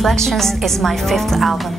Reflections is my fifth album.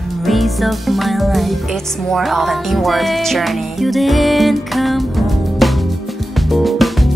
Of my life. It's more of an inward journey. You didn't come home.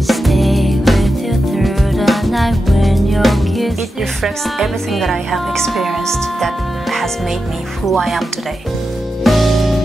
Stay with you through the night when your kiss It reflects everything that I have experienced that has made me who I am today.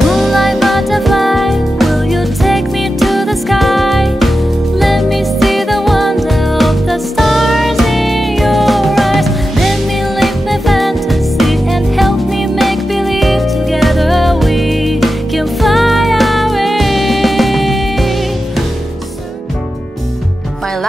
Moonlight butterfly, will you take me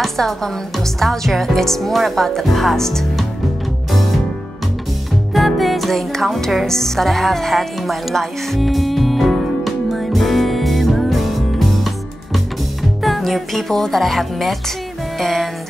last album, Nostalgia, it's more about the past, The encounters that I have had in my life, new people that I have met, and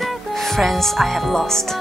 friends I have lost.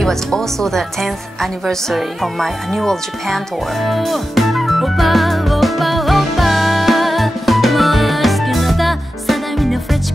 It was also the 10th anniversary of my annual Japan tour.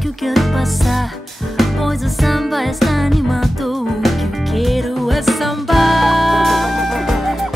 Que eu quero passar Pois o samba está animado O que eu quero é sambar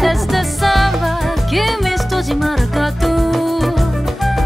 Este samba que misto de maracatu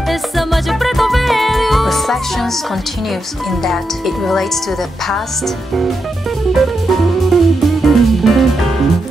É samba de preto velho Reflections continues in that it relates to the past,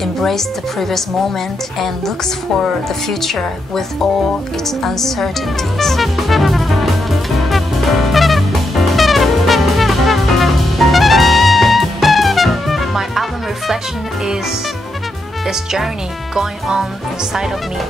embrace the previous moment, and looks for the future with all its uncertainties. Is this journey going on inside of me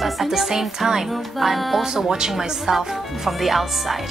But at the same time, I'm also watching myself from the outside.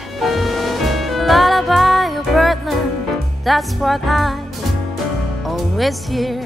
Lullaby Birdland, that's what I always hear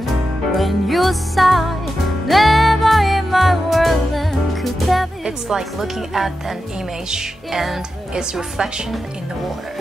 when you sigh. Never in my world It's like looking at an image and its reflection in the water.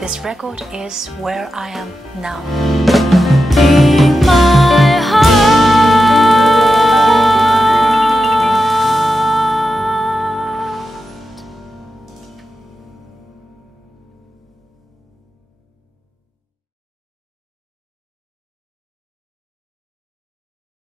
This record is where I am now.